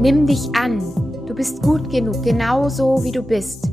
Nimm dich an. Du bist gut genug, genau so wie du bist.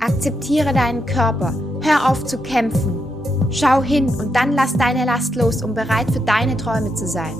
Akzeptiere deinen Körper. Hör auf zu kämpfen. Schau hin und dann lass deine Last los, um bereit für deine Träume zu sein.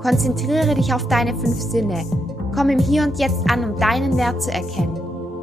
Konzentriere dich auf deine fünf Sinne. Komm im Hier und Jetzt an, um deinen Wert zu erkennen.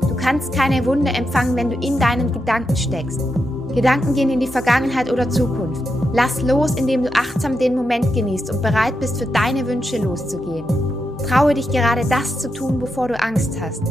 Du kannst keine Wunder empfangen, wenn du in deinen Gedanken steckst. Gedanken gehen in die Vergangenheit oder Zukunft. Lass los, indem du achtsam den Moment genießt und bereit bist, für deine Wünsche loszugehen. Traue dich gerade das zu tun, bevor du Angst hast.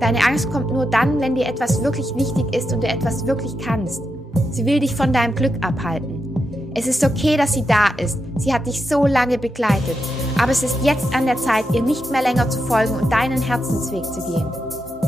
Deine Angst kommt nur dann, wenn dir etwas wirklich wichtig ist und du etwas wirklich kannst. Sie will dich von deinem Glück abhalten. Es ist okay, dass sie da ist. Sie hat dich so lange begleitet. Aber es ist jetzt an der Zeit, ihr nicht mehr länger zu folgen und deinen Herzensweg zu gehen.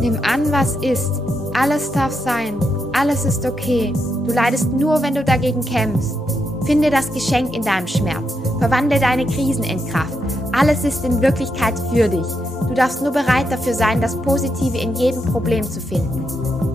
Nimm an, was ist. Alles darf sein. Alles ist okay. Du leidest nur, wenn du dagegen kämpfst. Finde das Geschenk in deinem Schmerz. Verwandle deine Krisen in Kraft. Alles ist in Wirklichkeit für dich. Du darfst nur bereit dafür sein, das Positive in jedem Problem zu finden.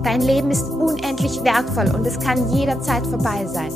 Dein Leben ist unendlich wertvoll und es kann jederzeit vorbei sein.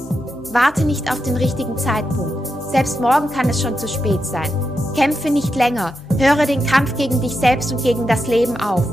Warte nicht auf den richtigen Zeitpunkt. Selbst morgen kann es schon zu spät sein. Kämpfe nicht länger. Höre den Kampf gegen dich selbst und gegen das Leben auf.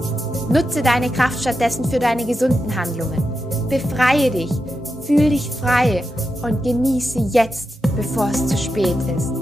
Nutze deine Kraft stattdessen für deine gesunden Handlungen. Befreie dich. Fühl dich frei und genieße jetzt, bevor es zu spät ist.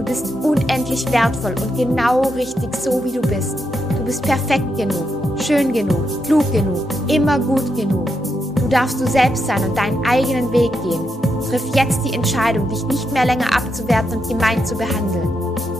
Du bist unendlich wertvoll und genau richtig so, wie du bist. Du bist perfekt genug, schön genug, klug genug, immer gut genug. Du darfst du selbst sein und deinen eigenen Weg gehen. Triff jetzt die Entscheidung, dich nicht mehr länger abzuwerten und gemein zu behandeln.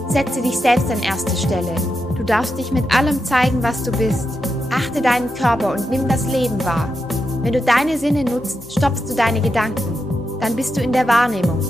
Setze dich selbst an erste Stelle. Du darfst dich mit allem zeigen, was du bist. Achte deinen Körper und nimm das Leben wahr. Wenn du deine Sinne nutzt, stoppst du deine Gedanken. Dann bist du in der Wahrnehmung.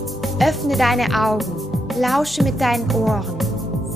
Öffne deine Augen. Lausche mit deinen Ohren.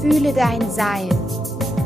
Fühle dein Sein.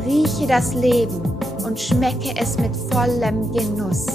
Rieche das Leben und schmecke es mit vollem Genuss.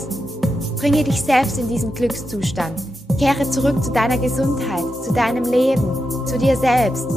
Bringe dich selbst in diesen Glückszustand. Kehre zurück zu deiner Gesundheit, zu deinem Leben, zu dir selbst.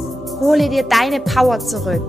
Hole dir deine Power zurück.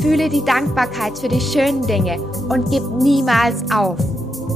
Fühle die Dankbarkeit für die schönen Dinge und gib niemals auf.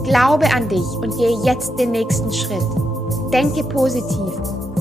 Glaube an dich und gehe jetzt den nächsten Schritt. Denke positiv,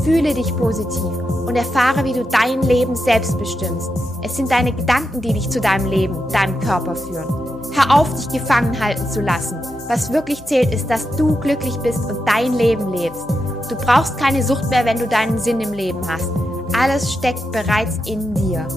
fühle dich positiv und erfahre, wie du dein Leben selbst bestimmst. Es sind deine Gedanken, die dich zu deinem Leben, deinem Körper führen. Hör auf, dich gefangen halten zu lassen. Was wirklich zählt, ist, dass du glücklich bist und dein Leben lebst. Du brauchst keine Sucht mehr, wenn du deinen Sinn im Leben hast. Alles steckt bereits in dir.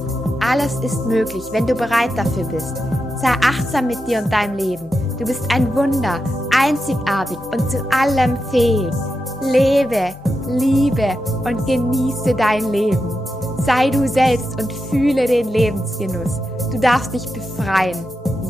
Alles ist möglich, wenn du bereit dafür bist. Sei achtsam mit dir und deinem Leben. Du bist ein Wunder, einzigartig und zu allem fähig. Lebe, liebe und genieße dein Leben. Sei du selbst und fühle den Lebensgenuss. Du darfst dich befreien.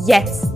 Jetzt.